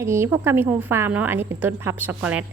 อันนี้พบกับมีโฮมฟาร์มเนาะ อันนี้เป็นต้นพับช็อกโกแลต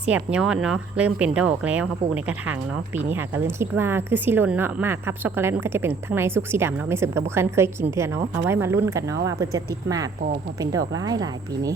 เสียบยอดเนาะ เริ่มเป็นดอกแล้วเขาปลูกในกระถางเนาะ ปีนี้หาก็เริ่มคิดว่าคือซิลนเนาะ มากพับช็อกโกแลตมันก็จะเป็นทั้งในสุกสีดำเนาะ ไม่เสมกับบุคันเคยกินเถื่อเนาะ เอาไว้มารุ่นกันเนาะว่าเพิ่นจะติดมากพอพอเป็นดอกหลายหลายปีนี้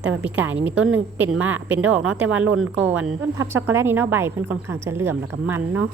แต่ว่าปีกายนี่มีต้นหนึ่งเป็นมากเป็นดอกเนาะแต่ว่าลนก่อนต้นพับช็อกโกแลตนี่เนาะใบเพิ่นค่อนข้างจะเหลื่อมแล้วก็มันเนาะ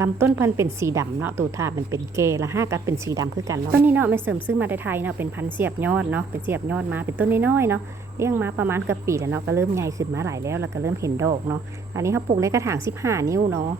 ลำต้นเพิ่นเป็นสีดำเนาะตูทามันเป็นเกละห้ากัดเป็นสีดำคือกันเนาะต้นนี้เนาะไม่เสริมซื้อมาได้ไทยเนาะเป็นพันเสียบยอดเนาะเป็นเสียบยอดมาเป็นต้นน้อยๆเนาะเลี้ยงมาประมาณกับปีแล้วเนาะก็เริ่มใหญ่ขึ้นมาหลายแล้วแล้วก็เริ่มเห็นดอกเนาะอันนี้เขาปลูกในกระถาง 15 นิ้วเนาะ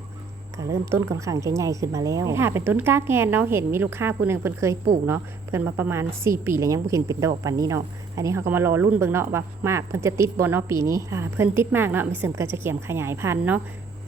ก็เริ่มต้นค่อนข้างจะใหญ่ขึ้นมาแล้วถ้าเป็นต้นก้าแกนเนาะเห็นมีลูกค้าผู้หนึ่งเพิ่นเคยปลูกเนาะเพิ่นมาประมาณ 4 ปีแล้วยังบ่เห็นเป็นดอกปานนี้เนาะอันนี้เขาก็มารอรุ่นเบิ่งเนาะว่ามากเพิ่นจะติดบ่เนาะปีนี้อ่าเพิ่นติดมากเนาะไม่เสริมก็จะเกี่ยมขยายพันธุ์เนาะ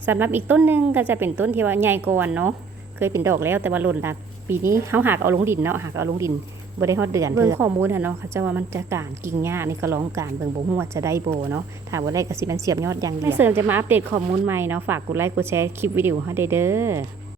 สำหรับอีกต้นหนึงก็จะเป็นต้นที่ว่าใหญ่กว่าเนาะเคยเป็นดอกแล้วแต่ว่าหล่นละปีนี้เขาหากเอาลงดินเนาะหากเอาลงดินบ่ได้ฮอดเดือนเบิ่งข้อมูลน่ะเนาะเขาจะว่ามันจะการกิ่งหญ้านี่ก็ร้องการเบิ่งบ่ฮู้ว่าจะได้บ่เนาะถ้าบ่ได้ก็สิมันเสียบยอดอย่างเดียวไม่เสริมจะมาอัปเดตข้อมูลใหม่เนาะฝากกดไลค์กดแชร์คลิปวิดีโอให้ได้เด้อ